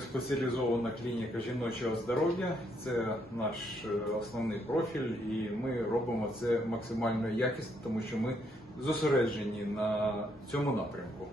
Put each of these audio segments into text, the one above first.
Спеціалізована клініка жіночого здоров'я. Це наш е, основний профіль, і ми робимо це максимально якісно, тому що ми зосереджені на цьому напрямку.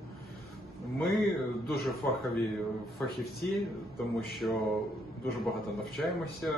Ми дуже фахові фахівці, тому що дуже багато навчаємося.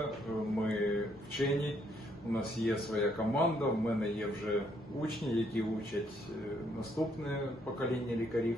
Ми вчені. У нас є своя команда. У мене є вже учні, які учать е, наступне покоління лікарів.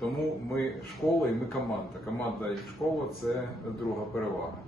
Тому ми школа і ми команда. Команда і школа це друга перевага.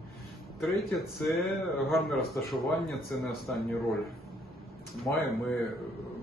Третє це гарне розташування, це не останню роль має. Ми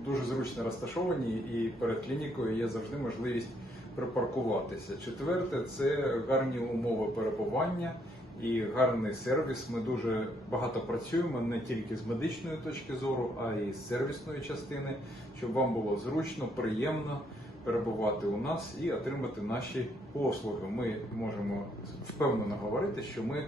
дуже зручно розташовані, і перед клінікою є завжди можливість припаркуватися. Четверте це гарні умови перебування і гарний сервіс. Ми дуже багато працюємо не тільки з медичної точки зору, а й з сервісної частини, щоб вам було зручно, приємно перебувати у нас і отримати наші послуги. Ми можемо впевнено говорити, що ми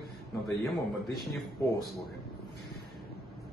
надаємо медичні послуги.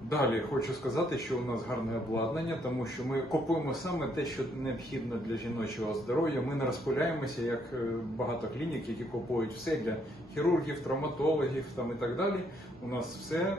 Далі хочу сказати, що у нас гарне обладнання, тому що ми купуємо саме те, що необхідно для жіночого здоров'я. Ми не розпиляємося, як е, багато клінік, які купують все для хірургів, травматологів там і так далі. У нас все е,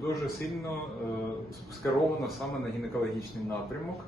дуже сильно е, скеровано саме на гінекологічний напрямок,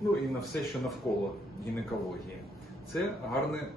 ну і на все, що навколо гінекології. Це гарне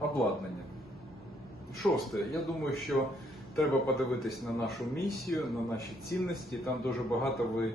обладнання. Шосте, я думаю, що треба подивитись на нашу місію, на наші цінності. Там дуже багато ви е,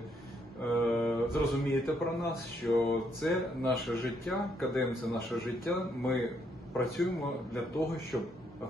зрозумієте про нас, що це наше життя, КДМ це наше життя. Ми працюємо для того, щоб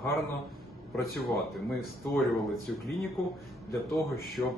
гарно працювати. Ми створювали цю клініку для того, щоб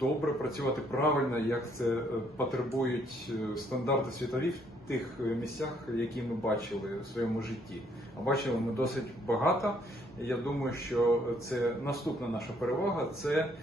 добре працювати правильно, як це е, потребують е, стандарти світові в тих е, місцях, які ми бачили в своєму житті. А бачили ми досить багато. Я думаю, що це наступна наша перевага це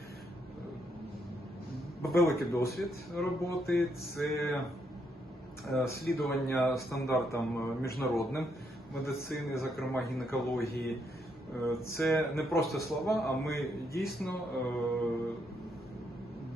великий досвід роботи, це слідування стандартам міжнародним медицини, зокрема гінекології. Це не просто слова, а ми дійсно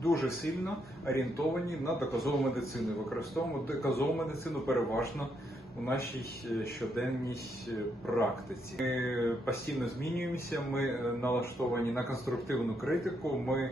дуже сильно орієнтовані на доказову медицину. Використовуємо доказову медицину переважно у нашій е, щоденній е, практиці. Ми постійно змінюємося, ми е, налаштовані на конструктивну критику. Ми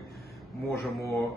можемо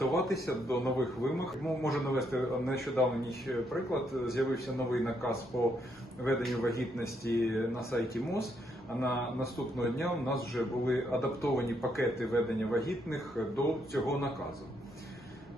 адаптуватися до нових вимог. Мо- Можу навести нещодавній приклад. З'явився новий наказ по веденню вагітності на сайті МОЗ. А на наступного дня у нас вже були адаптовані пакети ведення вагітних до цього наказу.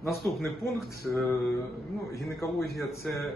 Наступний пункт е, ну, гінекологія це е,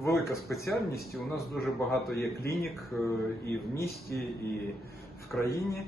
велика спеціальність. У нас дуже багато є клінік е, і в місті, і в країні.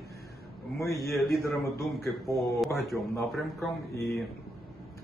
Ми є лідерами думки по багатьом напрямкам, і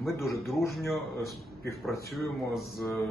ми дуже дружньо е, співпрацюємо з е,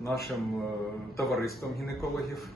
нашим е, товариством гінекологів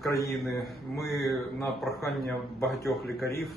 країни. Ми на прохання багатьох лікарів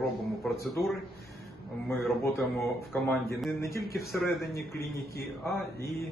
робимо процедури. Ми працюємо в команді не тільки всередині клініки, а і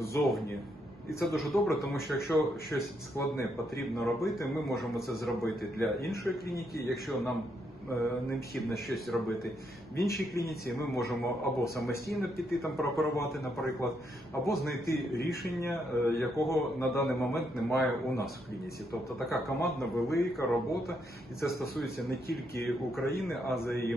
зовні. І це дуже добре, тому що якщо щось складне потрібно робити, ми можемо це зробити для іншої клініки. Якщо нам е, необхідно щось робити в іншій клініці, ми можемо або самостійно піти там прооперувати, наприклад, або знайти рішення, е, якого на даний момент немає у нас в клініці. Тобто така командна велика робота, і це стосується не тільки України, а за її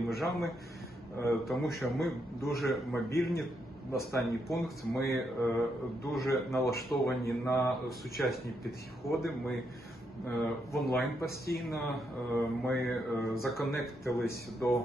межами, е, тому що ми дуже мобільні. Останній пункт. Ми е, дуже налаштовані на сучасні підходи. Ми е, в онлайн постійно. Е, ми законектились до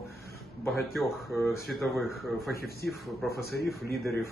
багатьох світових фахівців, професорів, лідерів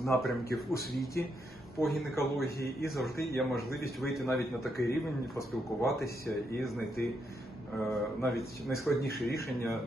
напрямків у світі по гінекології, і завжди є можливість вийти навіть на такий рівень, поспілкуватися і знайти навіть найскладніші рішення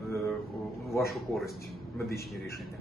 у вашу користь, медичні рішення.